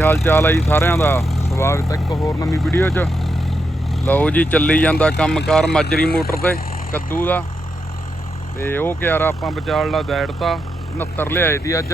ਹਾਲ ਚਾਲ ਆ ਜੀ ਸਾਰਿਆਂ ਦਾ? ਸਵਾਗਤ ਹੈ ਇੱਕ ਹੋਰ ਨਵੀਂ ਵੀਡੀਓ 'ਚ। ਲਓ ਜੀ, ਚੱਲੀ ਜਾਂਦਾ ਕੰਮਕਾਰ ਮਾਜਰੀ ਮੋਟਰ ਤੇ, ਕੱਦੂ ਦਾ। ਤੇ ਉਹ ਕਿਆਰਾ ਆਪਾਂ ਵਿਚਾਲ ਲਾ ਦੈੜਤਾ 69 ਲਿਆਏ ਦੀ ਅੱਜ।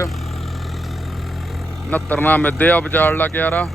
69 ਨਾਲ ਮਿੱਦੇ ਆ ਵਿਚਾਲ ਕਿਆਰਾ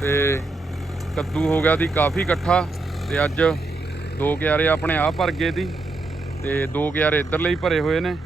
ਤੇ ਕੱਦੂ ਹੋ ਗਿਆ ਦੀ ਕਾਫੀ ਇਕੱਠਾ। ਤੇ ਅੱਜ ਦੋ ਕਿਆਰੇ ਆਪਣੇ ਆ ਭਰ ਗਏ ਦੀ, ਤੇ ਦੋ ਕਿਆਰੇ ਇੱਧਰ ਲਈ ਭਰੇ ਹੋਏ ਨੇ।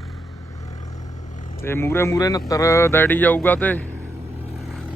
ਤੇ ਮੂਰੇ ਮੂਰੇ 69 ਡੈਡੀ ਜਾਊਗਾ ਤੇ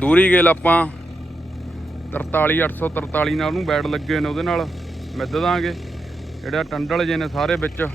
ਦੂਰੀ ਗੇਲ ਆਪਾਂ 43 843 ਨਾਲ ਉਹਨੂੰ ਬੈਡ ਲੱਗੇ ਨੇ ਉਹਦੇ ਨਾਲ। ਮਿੱਧ ਦਾਂਗੇ। ਜਿਹੜਾ ਟੰਡਲ ਜੇ ਨੇ ਸਾਰੇ ਵਿੱਚ।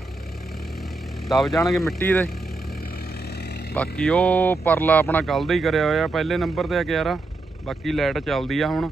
ਦਬ ਜਾਣਗੇ ਮਿੱਟੀ ਦੇ। ਬਾਕੀ ਉਹ ਪਰਲਾ ਆਪਣਾ ਕੱਲ ਦਾ ਹੀ ਕਰਿਆ ਹੋਇਆ। ਪਹਿਲੇ ਨੰਬਰ ਤੇ ਆ ਕਿਆਰਾ। ਬਾਕੀ ਲਾਈਟ ਚੱਲਦੀ ਆ ਹੁਣ।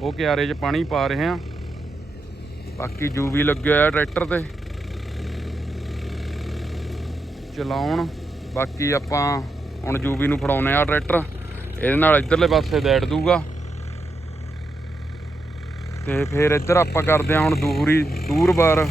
ਉਹ ਕਿਆਰੇ 'ਚ ਪਾਣੀ ਪਾ ਰਹੇ ਆ ਬਾਕੀ ਜੂ ਵੀ ਲੱਗਿਆ ਹੋਇਆ ਟਰੈਕਟਰ ਤੇ। ਚਲਾਉਣ। ਬਾਕੀ ਆਪਾਂ ਹੁਣ ਜੂਬੀ ਨੂੰ ਫੜਾਉਨੇ ਆ ਟਰੈਕਟਰ। ਇਹਦੇ ਨਾਲ ਇਧਰਲੇ ਪਾਸੇ ਦੈੜ ਦੂਗਾ ਤੇ ਫਿਰ ਇੱਧਰ ਆਪਾਂ ਕਰਦੇ ਆ ਹੁਣ ਦੂਰੀ, ਦੂਰ ਬਾਰ।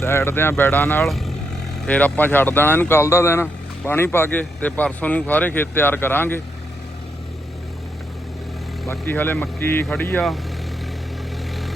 ਦੈੜਦੇ ਆ ਬੈੜਾਂ ਨਾਲ। ਫਿਰ ਆਪਾਂ ਛੱਡ ਦੇਣਾ ਇਹਨੂੰ ਕੱਲ ਦਾ ਦਿਨ, ਪਾਣੀ ਪਾ ਕੇ ਤੇ ਪਰਸੋਂ ਨੂੰ ਸਾਰੇ ਖੇਤ ਤਿਆਰ ਕਰਾਂਗੇ। ਬਾਕੀ ਹਲੇ ਮੱਕੀ ਖੜੀ ਆ।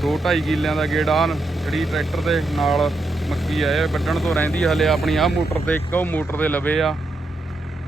2.5 ਕਿੱਲਿਆਂ ਦਾ ਗੇੜ ਗੇੜਾ ਜਿਹੜੀ ਟਰੈਕਟਰ ਦੇ ਨਾਲ ਮੱਕੀ ਆ ਇਹ ਵੱਢਣ ਤੋਂ ਰਹਿੰਦੀ ਆ। ਹਲੇ ਆਪਣੀ ਆ ਮੋਟਰ ਤੇ, ਇੱਕ ਉਹ ਮੋਟਰ ਦੇ ਲਵੇ ਆ।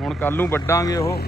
ਹੁਣ ਕੱਲ ਨੂੰ ਵੱਢਾਂਗੇ ਉਹ।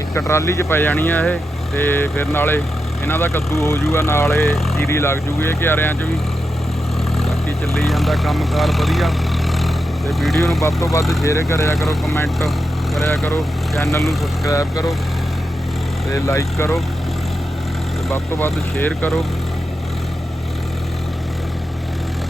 ਇੱਕ ਟਰਾਲੀ 'ਚ ਪੈ ਜਾਣੀ ਆ ਇਹ ਤੇ ਫਿਰ ਨਾਲੇ ਇਹਨਾਂ ਦਾ ਕੱਦੂ ਹੋ ਜਾਊਗਾ ਨਾਲੇ ਜੀਰੀ ਲੱਗ ਜੂਗੀ ਇਹ ਕਿਆਰਿਆਂ 'ਚ ਵੀ। ਬਾਕੀ ਚੱਲੀ ਜਾਂਦਾ ਕੰਮਕਾਰ ਵਧੀਆ। ਤੇ ਵੀਡੀਓ ਨੂੰ ਵੱਧ ਤੋਂ ਵੱਧ ਸ਼ੇਅਰ ਕਰਿਆ ਕਰੋ ਕਮੈਂਟ ਕਰਿਆ ਕਰੋ ਚੈਨਲ ਨੂੰ ਸਬਸਕ੍ਰਾਈਬ ਕਰੋ ਤੇ ਲਾਈਕ ਕਰੋ ਤੇ ਵੱਧ ਤੋਂ ਵੱਧ ਸ਼ੇਅਰ ਕਰੋ।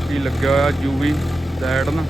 ਕੀ ਲੱਗਿਆ ਹੋਇਆ ਜੂਵੀ ਨਾ।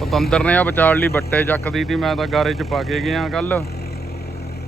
ਪਤੰਦਰ ਨੇ ਆ ਵਿਚਾਲ ਲਈ ਬੱਟੇ ਚੱਕਦੀ ਤੀ, ਮੈਂ ਤਾਂ ਗਾਰੇ 'ਚ ਪਾ ਕੇ ਗਿਆ ਕੱਲ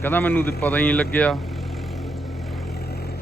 ਕਹਿੰਦਾ ਮੈਨੂੰ ਪਤਾ ਹੀ ਨਹੀਂ ਲੱਗਿਆ।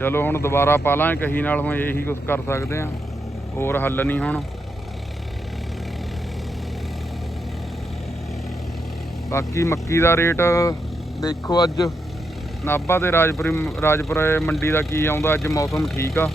ਚਲੋ ਹੁਣ ਦੁਬਾਰਾ ਪਾ ਲਾਂ, ਕਹੀ ਨਾਲ ਹੁਣ ਇਹੀ ਕੁਝ ਕਰ ਸਕਦੇ ਆ। ਹੋਰ ਹੱਲ ਨਹੀਂ ਹੁਣ। ਬਾਕੀ ਮੱਕੀ ਦਾ ਰੇਟ ਦੇਖੋ ਅੱਜ। ਨਾਭਾ ਤੇ ਰਾਜਪੁਰੀ, ਰਾਜਪੁਰੇ ਮੰਡੀ ਦਾ ਕੀ ਆਉਂਦਾ, ਅੱਜ ਮੌਸਮ ਠੀਕ ਆ।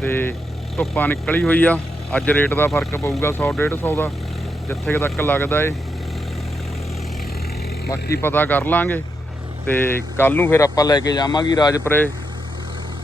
ਤੇ ਧੁੱਪਾਂ ਨਿਕਲੀ ਹੋਈ ਆ। ਅੱਜ ਰੇਟ ਦਾ ਫ਼ਰਕ ਪਊਗਾ 100 150 ਦਾ। ਜਿੱਥੇ ਕੁ ਤੱਕ ਲੱਗਦਾ ਏ। ਬਾਕੀ ਪਤਾ ਕਰ ਲਾਂਗੇ। ਤੇ ਕੱਲ ਨੂੰ ਫਿਰ ਆਪਾਂ ਲੈ ਕੇ ਜਾਵਾਂਗੇ ਰਾਜਪੁਰੇ।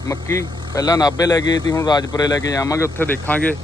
ਮੱਕੀ, ਪਹਿਲਾਂ ਨਾਭੇ ਲੈ ਗਏ ਸੀ, ਹੁਣ ਰਾਜਪੁਰੇ ਲੈ ਕੇ ਜਾਵਾਂਗੇ, ਉੱਥੇ ਦੇਖਾਂਗੇ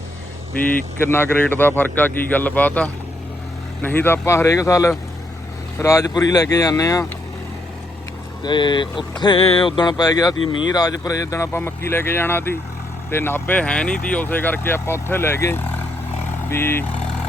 ਵੀ ਕਿੰਨਾ ਕੁ ਰੇਟ ਦਾ ਫ਼ਰਕ ਆ, ਕੀ ਗੱਲਬਾਤ ਆ। ਨਹੀਂ ਤਾਂ ਆਪਾਂ ਹਰੇਕ ਸਾਲ ਰਾਜਪੁਰੀ ਲੈ ਕੇ ਜਾਂਦੇ ਆ। ਤੇ ਉੱਥੇ ਉਦਣ ਪੈ ਗਿਆ ਸੀ ਮੀਂਹ ਰਾਜਪੁਰੇ, ਜਿੱਦਣ ਆਪਾਂ ਮੱਕੀ ਲੈ ਕੇ ਜਾਣਾ ਸੀ। ਤੇ ਨਾਭੇ ਹੈ ਨਹੀਂ ਸੀ, ਉਸੇ ਕਰਕੇ ਆਪਾਂ ਉੱਥੇ ਲੈ ਗਏ। ਵੀ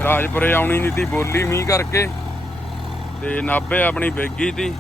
ਰਾਜਪੁਰੇ ਆਉਣੀ ਨਹੀਂ ਸੀ ਬੋਲੀ ਮੀਂਹ ਕਰਕੇ ਤੇ ਨਾਭੇ ਆਪਣੀ ਵੇਗੀ ਤੀ।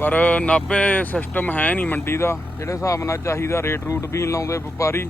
ਪਰ ਨਾਭੇ ਸਿਸਟਮ ਹੈ ਨਹੀਂ ਮੰਡੀ ਦਾ, ਜਿਹੜੇ ਹਿਸਾਬ ਨਾਲ ਚਾਹੀਦਾ ਰੇਟ ਰੂਟ ਵੀ ਨੀ ਲਾਉਂਦੇ ਵਪਾਰੀ,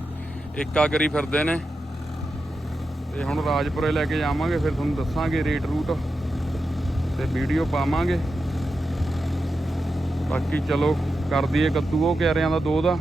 ਏਕਾ ਕਰੀ ਫਿਰਦੇ ਨੇ। ਤੇ ਹੁਣ ਰਾਜਪੁਰੇ ਲੈ ਕੇ ਜਾਵਾਂਗੇ, ਫਿਰ ਤੁਹਾਨੂੰ ਦੱਸਾਂਗੇ ਰੇਟ ਰੂਟ ਤੇ ਵੀਡੀਓ ਪਾਵਾਂਗੇ। ਬਾਕੀ ਚਲੋ, ਕਰ ਦਈਏ ਕੱਦੂ ਉਹ ਕਿਆਰਿਆਂ ਦਾ ਦੋ ਦਾ।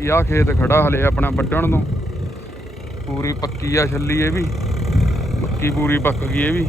ਬਾਕੀ ਆ ਖੇਤ ਖੜਾ ਹਲੇ ਆਪਣਾ ਵੱਢਣ ਤੋਂ ਪੂਰੀ ਪੱਕੀ ਆ ਛੱਲੀ ਇਹ ਵੀ। ਮੱਕੀ ਪੂਰੀ ਪੱਕ ਗਈ ਇਹ ਵੀ।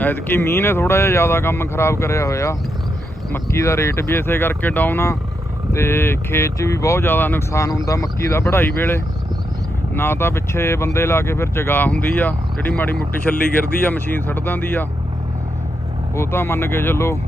ਐਤਕੀ ਮੀਂਹ ਨੇ ਥੋੜਾ ਜਿਹਾ ਜ਼ਿਆਦਾ ਕੰਮ ਖਰਾਬ ਕਰਿਆ ਹੋਇਆ। ਮੱਕੀ ਦਾ ਰੇਟ ਵੀ ਇਸੇ ਕਰਕੇ ਡਾਊਨ ਆ। ਤੇ ਖੇਤ 'ਚ ਵੀ ਬਹੁਤ ਜ਼ਿਆਦਾ ਨੁਕਸਾਨ ਹੁੰਦਾ ਮੱਕੀ ਦਾ ਵਢਾਈ ਵੇਲੇ। ਨਾ ਤਾਂ ਪਿੱਛੇ ਬੰਦੇ ਲਾ ਕੇ ਫਿਰ ਜਗਾ ਹੁੰਦੀ ਆ। ਜਿਹੜੀ ਮਾੜੀ ਮੁੱਟੀ ਛੱਲੀ ਗਿਰਦੀ ਆ, ਮਸ਼ੀਨ ਸੱਟ ਦਿੰਦੀ ਆ। ਉਹ ਤਾਂ ਮੰਨ ਕੇ ਚੱਲੋ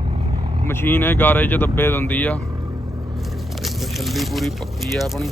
ਮਸ਼ੀਨ ਇਹ ਗਾਰੇ 'ਚ ਦੱਬੇ ਦਿੰਦੀ ਆ। ਦੇਖੋ ਛੱਲੀ ਪੂਰੀ ਪੱਕੀ ਆ ਆਪਣੀ।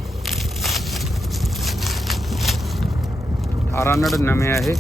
1899 ਆ ਇਹ।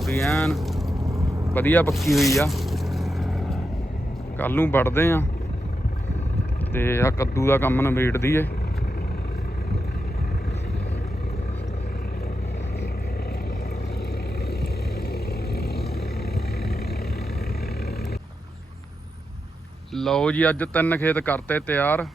ਪੂਰੀ ਐਨ ਵਧੀਆ ਪੱਕੀ ਹੋਈ ਆ। ਕੱਲ ਨੂੰ ਵੜਦੇ ਆ। ਤੇ ਆ ਕੱਦੂ ਦਾ ਕੰਮ ਨਿਬੇੜਦੀ ਦਈਏ ਲਓ ਜੀ, ਅੱਜ ਤਿੰਨ ਖੇਤ ਕਰਤੇ ਤਿਆਰ,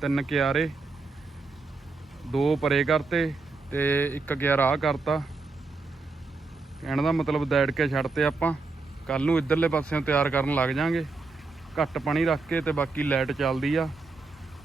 ਤਿੰਨ ਕਿਆਰੇ। ਦੋ ਪਰੇ ਕਰਤੇ ਤੇ ਇੱਕ ਕਿਆਰਾ ਆ ਕਰਤਾ। ਕਹਿਣ ਦਾ ਮਤਲਬ ਦੈੜ ਕੇ ਛੱਡਤੇ ਆਪਾਂ। ਕੱਲ ਨੂੰ ਇਧਰਲੇ ਪਾਸਿਓਂ ਤਿਆਰ ਕਰਨ ਲੱਗ ਜਾਾਂਗੇ। ਘੱਟ ਪਾਣੀ ਰੱਖ ਕੇ ਤੇ ਬਾਕੀ ਲਾਈਟ ਚੱਲਦੀ ਆ।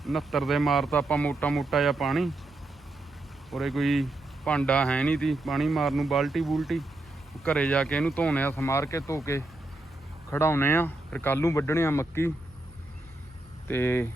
69 ਦੇ ਮਾਰਤਾ ਆਪਾਂ ਮੋਟਾ ਮੋਟਾ ਜਿਹਾ ਪਾਣੀ। ਉਰੇ ਕੋਈ ਭਾਂਡਾ ਹੈ ਨਹੀਂ ਤੀ ਪਾਣੀ ਮਾਰਨ ਨੂੰ ਬਾਲਟੀ ਬੂਲਟੀ। ਘਰੇ ਜਾ ਕੇ ਇਹਨੂੰ ਧੋਨੇ ਆ ਸਮਾਰ ਕੇ ਧੋ ਕੇ ਖੜਾਉਨੇ ਆ। ਫਿਰ ਕੱਲ ਨੂੰ ਵੱਢਣੇ ਆ ਮੱਕੀ। ਤੇ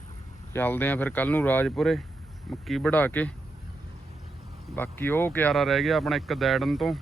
ਚੱਲਦੇ ਆ ਫਿਰ ਕੱਲ ਨੂੰ ਰਾਜਪੁਰੇ ਮੱਕੀ ਵਢਾ ਕੇ। ਬਾਕੀ ਉਹ ਕਿਆਰਾ ਰਹਿ ਗਿਆ ਆਪਣਾ ਇੱਕ ਦੈੜਨ ਤੋਂ,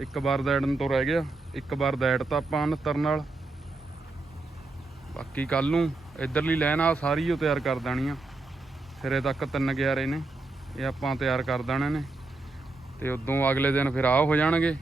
ਇੱਕ ਵਾਰ ਦੈੜਨ ਤੋਂ ਰਹਿ ਗਿਆ, ਇੱਕ ਵਾਰ ਦੈੜ ਤਾਂ ਆਪਾਂ 69 ਨਾਲ। ਬਾਕੀ ਕੱਲ ਨੂੰ ਇਧਰਲੀ ਲਾਈਨ ਆ ਸਾਰੀ ਉਹ ਤਿਆਰ ਕਰ ਦੇਣੀ ਆ। ਸਿਰੇ ਤੱਕ ਤਿੰਨ ਗਿਆਰੇ ਨੇ, ਇਹ ਆਪਾਂ ਤਿਆਰ ਕਰ ਦੇਣੇ ਨੇ। ਤੇ ਉਦੋਂ ਅਗਲੇ ਦਿਨ ਫਿਰ ਆਹ ਹੋ ਜਾਣਗੇ।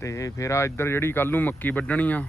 ਤੇ ਫਿਰ ਆ ਇੱਧਰ ਜਿਹੜੀ ਕੱਲ ਨੂੰ ਮੱਕੀ ਵੱਢਣੀ ਆ,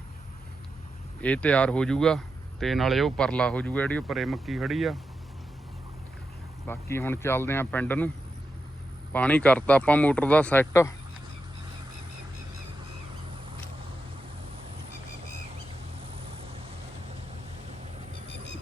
ਇਹ ਤਿਆਰ ਹੋ ਜਾਊਗਾ। ਤੇ ਨਾਲੇ ਉਹ ਪਰਲਾ ਹੋ ਜਾਊਗਾ ਜਿਹੜੀ ਉਹ ਮੱਕੀ ਖੜੀ ਆ। ਬਾਕੀ ਹੁਣ ਚੱਲਦੇ ਆ ਪਿੰਡ ਨੂੰ। ਪਾਣੀ ਕਰਤਾ ਆਪਾਂ ਮੋਟਰ ਦਾ ਸੈੱਟ।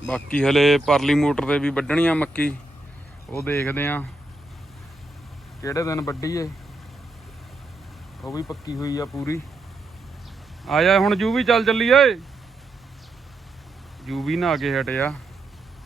ਬਾਕੀ ਹਲੇ ਪਰਲੀ ਮੋਟਰ ਤੇ ਵੀ ਵੱਢਣੀ ਆ ਮੱਕੀ। ਉਹ ਦੇਖਦੇ ਆ ਕਿਹੜੇ ਦਿਨ ਵੱਢੀ ਏ ਉਹ ਵੀ ਪੱਕੀ ਹੋਈ ਆ ਪੂਰੀ। ਆ ਜਾ ਹੁਣ ਜੂ ਵੀ ਚੱਲ ਚੱਲੀ ਜੂ ਵੀ ਨਾ ਕੇ ਹਟਿਆ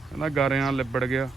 ਕਹਿੰਦਾ ਗਾਰਿਆਂ ਨਾਲ ਲਿਬੜ ਗਿਆ।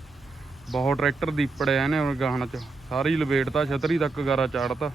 ਬਹੁਤ ਟਰੈਕਟਰ ਦੀਪੜਿਆ ਇਹਨੇ ਹੁਣ ਗਾਹਣ ਚ। ਸਾਰੀ ਲਵੇਟਤਾ ਛਤਰੀ ਤੱਕ ਗਾਰਾ ਚਾੜਤਾ।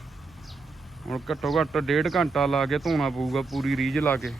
ਹੁਣ ਘੱਟੋ ਘੱਟ ਡੇਢ ਘੰਟਾ ਲਾ ਕੇ ਧੋਣਾ ਪਊਗਾ, ਪੂਰੀ ਰੀਝ ਲਾ ਕੇ।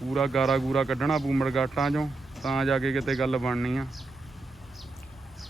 ਪੂਰਾ ਗਾਰਾ ਗੂਰਾ ਕੱਢਣਾ ਪੂ ਮੜਗਾਟਾਂ ਚੋਂ, ਤਾਂ ਜਾ ਕੇ ਕਿਤੇ ਗੱਲ ਬਣਨੀ ਆ।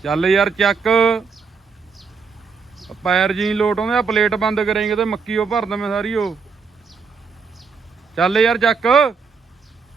ਚੱਲ ਯਾਰ ਚੱਕ। ਪੈਰ ਜੀ ਲੋਟ ਆਉਂਦੇ ਆ, ਪਲੇਟ ਬੰਦ ਕਰੇਂਗੇ ਤੇ ਮੱਕੀ ਉਹ ਭਰ ਦਵੇਂ ਸਾਰੀ ਉਹ। ਚੱਲ ਯਾਰ ਚੱਕ।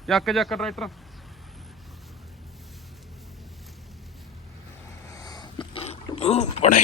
ਚੱਕ ਚੱਕ ਟਰੈਕਟਰ। ਉਹ ਬੜੇ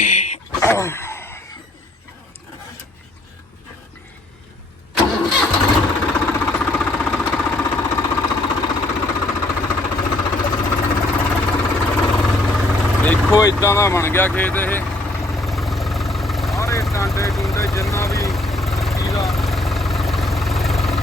ਦੇਖੋ ਇਦਾਂ ਦਾ ਬਣ ਗਿਆ ਖੇਤ ਇਹ। ਸਾਰੇ ਟਾਂਡੇ ਟੁੰਡੇ ਜਿੰਨਾ ਵੀ ਕੀਦਾ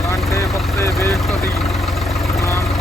ਟਾਂਡੇ ਪੱਤੇ ਵੇਸਟ ਦੀ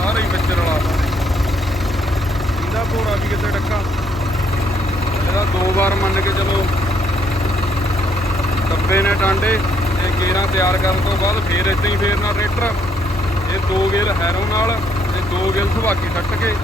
ਸਾਰੇ ਹੀ ਵਿੱਚ ਰਲਾ ਇਹਦਾ ਭੋਰਾ ਵੀ ਕਿਤੇ ਡੱਕਾ। ਇਹਦਾ ਦੋ ਵਾਰ ਮੰਨ ਕੇ ਚਲੋ ਡੱਬੇ ਨੇ ਟਾਂਡੇ ਇਹ ਗੇਰਾਂ ਤਿਆਰ ਕਰਨ ਤੋਂ ਬਾਅਦ ਫੇਰ ਇੱਦਾਂ ਹੀ ਫੇਰਨਾ ਟਰੈਕਟਰ। ਇਹ ਦੋ ਗੇਲ ਹੈਰੋ ਨਾਲ ਤੇ ਦੋ ਗੇਲ ਸੁਭਾਗੀ ਸੱਟ ਕੇ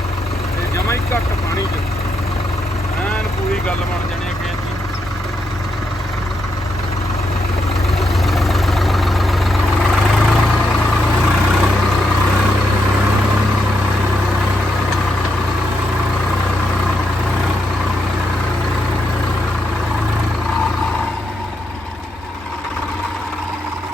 ਤੇ ਜਮਾ ਹੀ ਘੱਟ ਪਾਣੀ 'ਚ। ਐਨ ਪੂਰੀ ਗੱਲ ਬਣ ਜਾਣੀ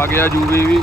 ਆ ਗਿਆ ਜੂਵੀ ਵੀ।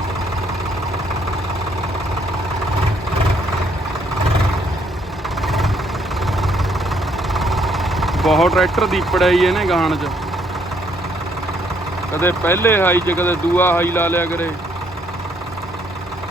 ਬਹੁਤ ਟਰੈਕਟਰ ਦੀਪੜਿਆ ਹੀ ਇਹਨੇ ਗਾਣ ਚ। ਕਦੇ ਪਹਿਲੇ ਹਾਈ ਚ, ਕਦੇ ਦੂਆ ਹਾਈ ਲਾ ਲਿਆ ਕਰੇ।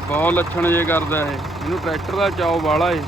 ਬਹੁਤ ਲੱਛਣ ਜੇ ਕਰਦਾ ਇਹ। ਇਹਨੂੰ ਟਰੈਕਟਰ ਦਾ ਚਾਉ ਵਾਲਾ ਏ।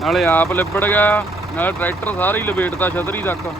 ਨਾਲੇ ਆਪ ਲਿਬੜ ਗਿਆ, ਨਾਲੇ ਟਰੈਕਟਰ ਸਾਰੀ ਲਪੇਟਦਾ ਛਤਰੀ ਤੱਕ।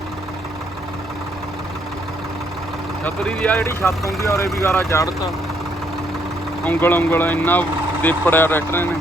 ਛਤਰੀ ਦੀ ਆ ਜਿਹੜੀ ਛੱਤ ਹੁੰਦੀ ਆ ਉਹਰੇ ਵੀ ਗਾਰਾ ਚੜਤਾ ਉਂਗਲ ਉਂਗਲ, ਇੰਨਾ ਦੇਪੜਿਆ ਟਰੈਕਟਰ ਨੇ।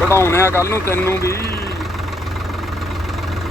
ਕਢਾਉਣੇ ਆ ਕੱਲ ਨੂੰ ਤੈਨੂੰ ਵੀ।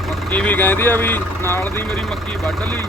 ਮੱਕੀ ਵੀ ਕਹਿੰਦੀ ਆ ਵੀ ਨਾਲ ਦੀ ਮੇਰੀ ਮੱਕੀ ਵੱਢ ਲਈ।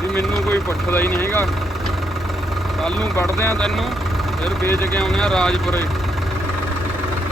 ਵੀ ਮੈਨੂੰ ਕੋਈ ਪੁੱਛਦਾ ਹੀ ਨਹੀਂ ਹੈਗਾ। ਕੱਲ ਨੂੰ ਵੱਢਦੇ ਆ ਤੈਨੂੰ। ਫਿਰ ਵੇਚ ਕੇ ਆਉਣੇ ਆ ਰਾਜਪੁਰੇ।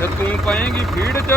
ਤੇ ਤੂੰ ਪਏਂਗੀ ਫੀਡ 'ਚ,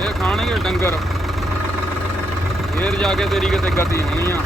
ਇਹ ਖਾਣਗੇ ਡੰਗਰ। ਫੇਰ ਜਾ ਕੇ ਤੇਰੀ ਕਿਤੇ ਗਤੀ ਹੋਣੀ ਆ।